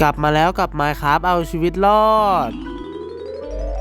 กลับมาแล้วกับ Minecraft เอาชีวิตรอด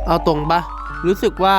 เอาตรงปะรู้สึกว่า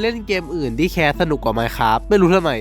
เล่นเกมอื่นที่แคสสนุกกว่า Minecraft ไม่รู้ทำไม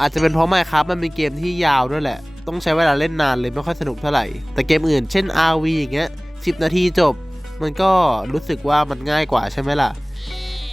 อาจจะเป็นเพราะ Minecraft มันเป็นเกมที่ยาวด้วยแหละ ต้องใช้เวลาเล่นนานเลยไม่ค่อยสนุกเท่าไหร่ แต่เกมอื่นเช่น RV อย่างเงี้ย10 นาทีจบ มันก็รู้สึกว่ามันง่ายกว่าใช่ไหมล่ะ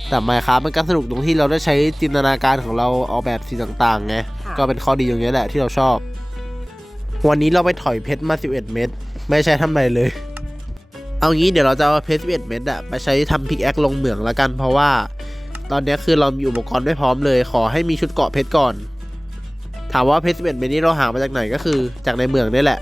แต่ Minecraft มันก็สนุกตรงที่เราได้ใช้จินตนาการของเราออกแบบสิ่งต่างๆไงก็เป็นข้อดีตรงนี้แหละที่เราชอบ วันนี้เราไปถอยเพชรมา 11 เม็ด ไม่ใช้ทำไรเลย เอางี้เดี๋ยวเราจะเอาเพชร11เม็ดอะไปใช้ทำพิกแอคลงเหมืองแล้วกัน เพราะว่า ตอนนี้คือเรามีอุปกรณ์ไม่พร้อมเลย ขอให้มีชุดเกาะเพชรก่อน ถามว่าเพชร11เม็ดนี้เราหามาจากไหนก็คือจากในเมืองนี่แหละ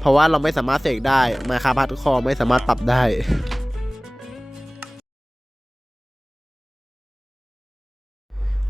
เพราะว่าเราไม่สามารถเสกได้มาคาพัดคอไม่สามารถปรับได้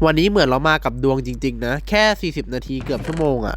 วันนี้เหมือนเรามากับดวงจริง ๆ นะ แค่ 40 นาทีเกือบชั่วโมงอะ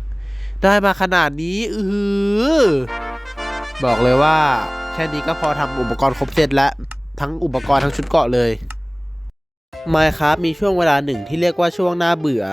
ได้มาขนาดนี้ อือ บอกเลยว่าแค่นี้ก็พอทำอุปกรณ์ครบเซตแล้วทั้งอุปกรณ์ทั้งชุดเกาะเลย Minecraft มีช่วงเวลาหนึ่งที่เรียกว่าช่วงหน้าเบื่อ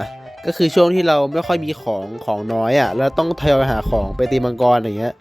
ก็คือช่วงที่เราไม่ค่อยมีของของน้อยอะ่ะแล้วต้องทยอยหาของไปตีมังกรอย่างเงี้ย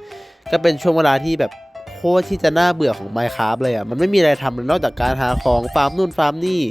ก็เป็นช่วงเวลาที่แบบโคตรที่จะน่าเบื่อของ Minecraft เลยอะ่ะมันไม่มีอะไรทำเลยนอกจากการหาของฟาร์มนู่นฟาร์มนี่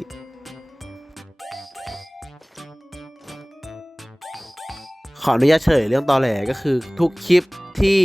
ขออนุญาตเฉลยเรื่องตอแหลก็คือทุกคลิปที่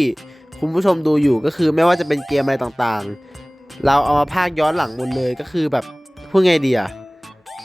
คุณผู้ชมดูอยู่ก็คือไม่ว่าจะเป็นเกมอะไรต่างๆ เราเอามาพากย้อนหลังหมดเลยก็คือแบบพูดไงดีอะ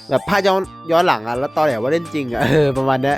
แบบพากย้อนย้อนหลังอะแล้วตอนแหลว่าเล่นจริงอะเออประมาณนี้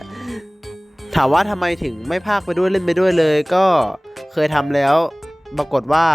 ถามว่าทำไมถึงไม่พากไปด้วยเล่นไปด้วยเลย ก็เคยทำแล้ว ปรากฏว่า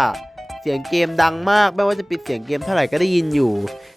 เสียงเกมดังมาก ไม่ว่าจะปิดเสียงเกมเท่าไหร่ก็ได้ยินอยู่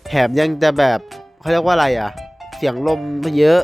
แถมยังจะแบบเขาเรียกว่าอะไรอะเสียงลมเยอะ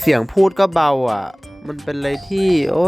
เสียงพูดก็เบาอะ มันเป็นอะไรที่โอ้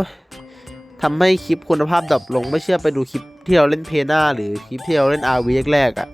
ทำให้คลิปคุณภาพดรอปลงไม่เชื่อไปดูคลิปที่เราเล่นเพนาหรือคลิปที่เราเล่นอาวีแรกๆอะ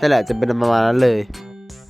นั่นแหละจะเป็นประมาณนั้นเลย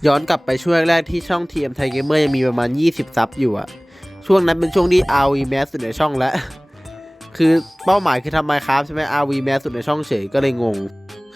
ย้อนกลับไปช่วงแรกที่ช่อง TM Thai Gamer ยังมีประมาณ 20 ซับอยู่อะช่วงนั้นเป็นช่วงที่ RV แมสสุดในช่องแล้วคือเป้าหมายคือทำไมครับใช่ไหม RV แมสสุดในช่องเฉยก็เลยงง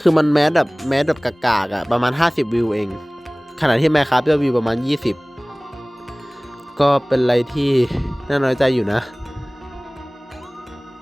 คือมันแมสแบบแมสแบบกากๆอะประมาณ 50 วิวเอง ขณะที่แมครับยอดวิวประมาณ 20 ก็เป็นอะไรที่น่าน้อยใจอยู่นะ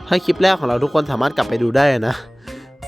ถ้าคลิปแรกของเราทุกคนสามารถกลับไปดูได้นะ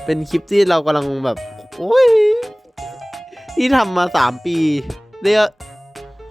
เป็นคลิปที่เรากำลังแบบ โอ้ย ที่ทำมาสามปีเรียก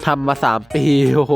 ทำมาสามปีโอ้โห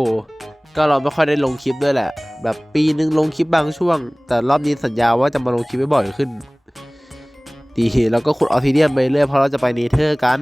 ก็เราไม่ค่อยได้ลงคลิปด้วยแหละ แบบปีนึงลงคลิปบางช่วง แต่รอบนี้สัญญาว่าจะมาลงคลิปบ่อยขึ้น ดีแล้วก็ขุดออทิเดียมไปเรื่อยเพราะเราจะไปเนเธอร์กัน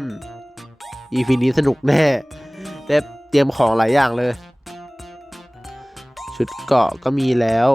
อีพีนี้สนุกแน่ ได้เตรียมของหลายอย่างเลย ชุดเกาะก็มีแล้ว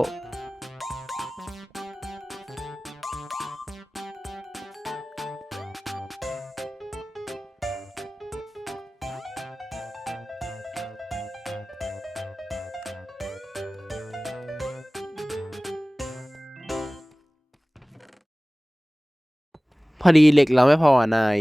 พอดีเหล็กเราไม่พอนาย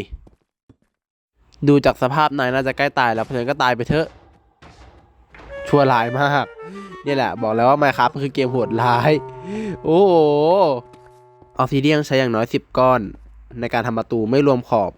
ดูจากสภาพนายน่าจะใกล้ตายแล้วเพราะฉะนั้นก็ตายไปเถอะ ชั่วร้ายมาก นี่แหละ บอกแล้วว่าไมครับคือเกมโหดร้าย โอ้โหออกซิเดียนใช้อย่างน้อย 10 ก้อน ในการทำประตูไม่รวมขอบ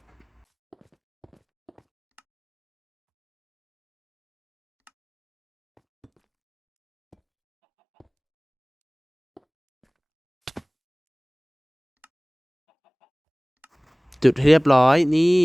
จุดให้เรียบร้อยนี่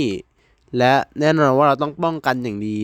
และแน่นอนว่าเราต้องป้องกันอย่างดี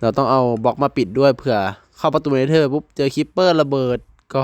เราต้องเอาบล็อกมาปิดด้วยเผื่อเข้าประตูเนเธอร์ปุ๊บเจอคิปเปอร์ระเบิดก็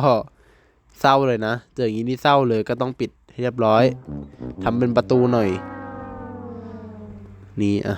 เศร้าเลยนะ เจออย่างนี้นี่เศร้าเลยก็ต้องปิดให้เรียบร้อยทำเป็นประตูหน่อย นี่อะ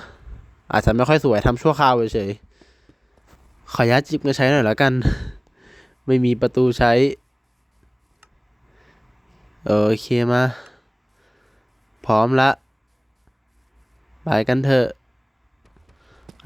อาจจะไม่ค่อยสวยทำชั่วคราวเฉยขออนุญาจิบมาใช้หน่อยแล้วกัน ไม่มีประตูใช้ โอเคมา พร้อมละ ไปกันเถอะ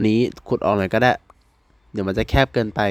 นี้ขุดออกหน่อยก็ได้ เดี๋ยวมันจะแคบเกินไป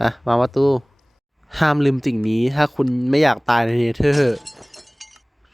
อะวางประตูห้ามลืมสิ่งนี้ ถ้าคุณไม่อยากตายในเนเธอร์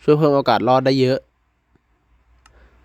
ช่วยเพิ่มโอกาสรอดได้เยอะ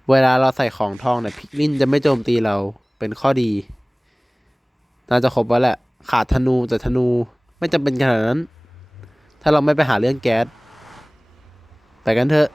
เวลาเราใส่ของทองเนี่ยพิกลินจะไม่โจมตีเราเป็นข้อดี น่าจะครบแล้วแหละ ขาดธนูแต่ธนูไม่จำเป็นขนาดนั้น ถ้าเราไม่ไปหาเรื่องแก๊ส ไปกันเถอะ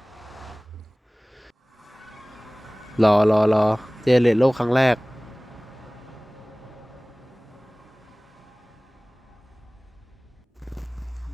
รอรอรอเจเลตโลกครั้งแรก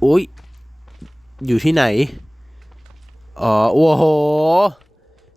อุ้ย อยู่ที่ไหน อ๋อ โอ้โห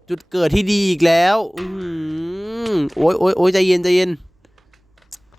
จุดเกิดที่ดีอีกแล้ว อืมโอ้ยโอ้ยโอ้ยใจเย็นใจเย็น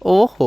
โอ้โห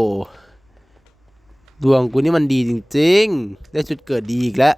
ดวงกูนี่มันดีจริง ๆ ได้จุดเกิดดีอีกแล้ว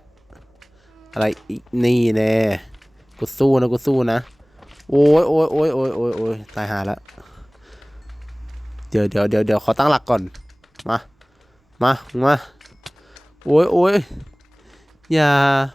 อะไรอีกนี่แน่กูสู้นะกูสู้นะ โอ้ยโอ้ยโอ้ยโอ้ยโอ้ยโอ้ยตายหาแล้วเดี๋ยวเดี๋ยวเดี๋ยวเดี๋ยวขอตั้งหลักก่อน มา มา มา โอ้ยโอ้ยอย่า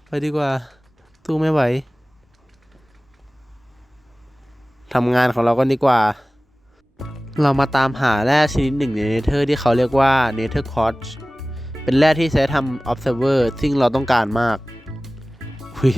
ไปดีกว่าสู้ไม่ไหวทำงานของเรากันดีกว่า เรามาตามหาแร่ชนิดหนึ่งในเนเธอร์ที่เขาเรียกว่าเนเธอร์คอร์เป็นแร่ที่ใช้ทำ observer ซึ่งเราต้องการมาก ย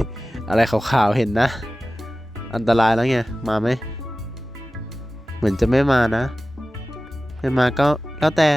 อะไรขาวๆเห็นนะ อันตรายแล้วไง มาไหม เหมือนจะไม่มานะ ไม่มาก็แล้วแต่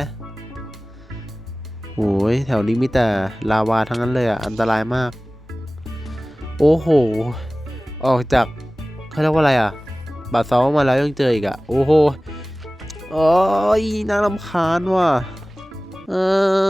โอ้ยแถวนี้มีแต่ลาวาทั้งนั้นเลยอะ อันตรายมาก โอ้โห ออกจากเขาเรียกว่าอะไรอะ บาดเซามาแล้วยังเจออีกอะ โอ้โหโอ้ยน่ารำคาญว่ะ เอ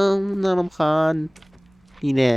อน่ารำคาญนี่แน่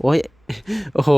โอ้ย โอ้โห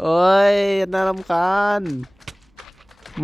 โอ้ย น่ารำคาญ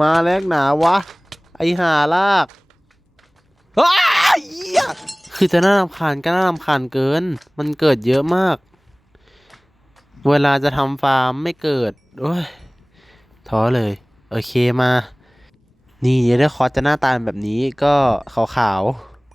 มาแลกหนาวะ ไอหาลากอ้าเหี้ยคือจะน่ารำคาญก็น่ารำคาญเกิน มันเกิดเยอะมาก เวลาจะทำฟาร์มไม่เกิด โอ้ย ท้อเลย โอเคมา นี่เดอร์คอสจะหน้าตาแบบนี้ก็ขาว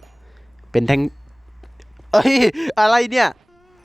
ๆ เป็นแท่งเอ้ย อะไรเนี่ย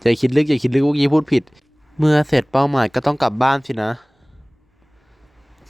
อย่าคิดลึกอย่าคิดลึกเมื่อกี้พูดผิด เมื่อเสร็จเป้าหมายก็ต้องกลับบ้านสินะ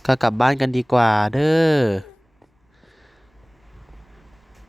ก็กลับบ้านกันดีกว่าเด้อ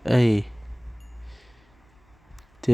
เอ้ยจะ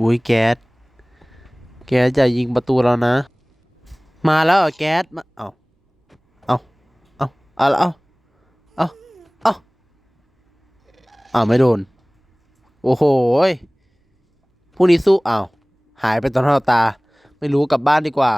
อุ้ยแก๊ส แก๊สจะยิงประตูเรานะ มาแล้วเหรอแก๊ส มาเอาเอาเอาเอาแล้วเอาเอาเอาเอาไม่โดน โอ้โหยพรุ่งนี้สู้เอ้า หายไปตอนเราตา ไม่รู้กลับบ้านดีกว่า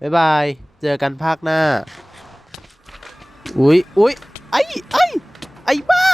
บ๊ายบาย เจอกันภาคหน้า อุ้ยอุ้ยไอ้ไอ้ไอ้บ้า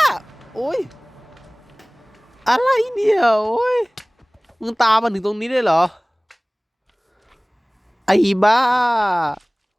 อุ้ย อะไรเนี่ยโอ้ย มึงตามมาถึงตรงนี้ได้เหรอ ไอ้บ้า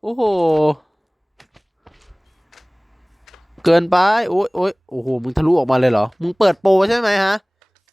โอ้โห เกินไป โอ้ยโอ้ยโอ้โห มึงทะลุออกมาเลยเหรอ มึงเปิดโปรใช่ไหมฮะ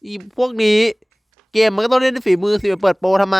อีพวกนี้ เกมมันก็ต้องเล่นด้วยฝีมือสิไปเปิดโปรทำไม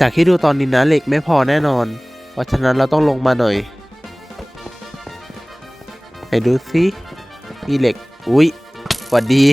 จากที่ดูตอนนี้นะเหล็กไม่พอแน่นอน เพราะฉะนั้นเราต้องลงมาหน่อยไหนดูสิมีเหล็ก อุ้ยหวัดดี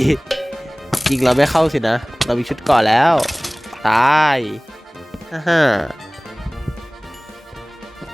ยิงเราไม่เข้าสินะ เรามีชุดก่อนแล้ว ตายฮ่าฮ่า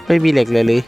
ไม่มีเหล็กเลยหรือ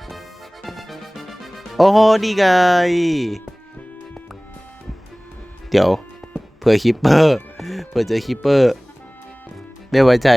อ้โหนี่ไง เดี๋ยวเผื่อคิปเปอร์เผื่อเจอคิปเปอร์ ไม่ไว้ใจ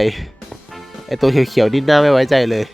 ไอตัวเขียวๆนี่หน่าไม่ไว้ใจเลย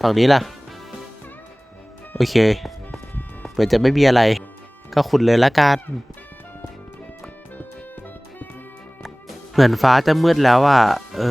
ฝั่งนี้ล่ะ โอเค เหมือนจะไม่มีอะไร ก็ขุดเลยละกัน เหมือนฟ้าจะมืดแล้วอะ เอ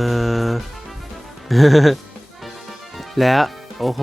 อ แล้ว โอ้โห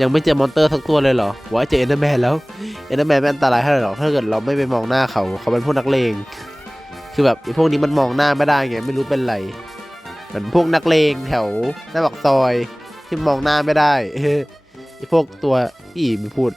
ยังไม่เจอมอนเตอร์สักตัวเลยเหรอว่าเจอเอนเดอร์แมนแล้ว เอนเดอร์แมนไม่อันตรายเท่าไหร่หรอกถ้าเกิดเราไม่ไปมองหน้าเขา เขาเป็นพวกนักเลง คือแบบไอ้พวกนี้มันมองหน้าไม่ได้ไง ไม่รู้เป็นไร เหมือนพวกนักเลงแถวหน้าปากซอยที่มองหน้าไม่ได้ไอ้พวกตัวอีไม่พูด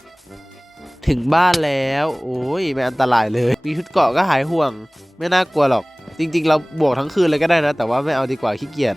ถึงบ้านแล้ว โอ้ยไม่อันตรายเลย มีชุดเกาะก็หายห่วง ไม่น่ากลัวหรอก จริง ๆ เราบวกทั้งคืนเลยก็ได้นะ แต่ว่าไม่เอาดีกว่าขี้เกียจ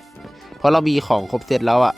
เพราะเรามีของครบเซตแล้วอะ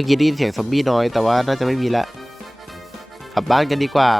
มื่อกี้ได้ยินเสียงซอมบี้น้อยแต่ว่าน่าจะไม่มีละกลับบ้านกันดีกว่า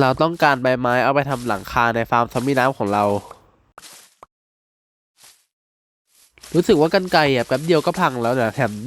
เราต้องการใบไม้เอาไปทำหลังคาในฟาร์มซอมบี้น้ำของเรา รู้สึกว่ากันไก่อะแป๊บเดียวก็พังแล้วนะแถมเ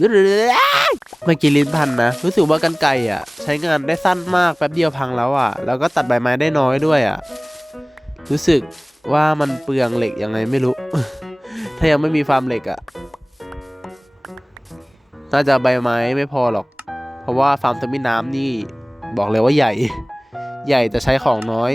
มื่อกี้ลิ้นพันนะ รู้สึกว่ากันไก่อะ ใช้งานได้สั้นมากแป๊บเดียวพังแล้วอะ แล้วก็ตัดใบไม้ได้น้อยด้วยอะ รู้สึกว่ามันเปลืองเหล็กยังไงไม่รู้ ถ้ายังไม่มีฟาร์มเหล็กอะ น่าจะใบไม้ไม่พอหรอก เพราะว่าฟาร์มซอมบี้น้ำนี่บอกเลยว่าใหญ่ ใหญ่แต่ใช้ของน้อย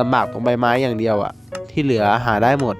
ลำบากตรงใบไม้อย่างเดียวอะที่เหลือหาได้หมด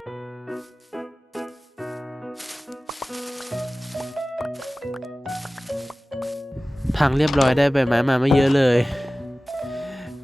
พังเรียบร้อยได้ใบไม้มาไม่เยอะเลย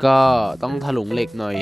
ก็ต้องถลุงเหล็กหน่อย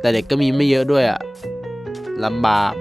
แต่เหล็กก็มีไม่เยอะด้วยอะลำบาก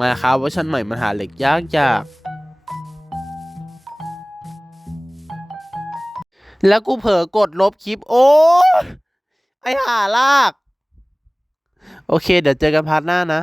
มาครับว่าชั้นใหม่มันหาเหล็กยากยากแล้วกูเผลอกดลบคลิป โอ้ไอหาลาก โอเค เดี๋ยวเจอกันพาร์ทหน้านะ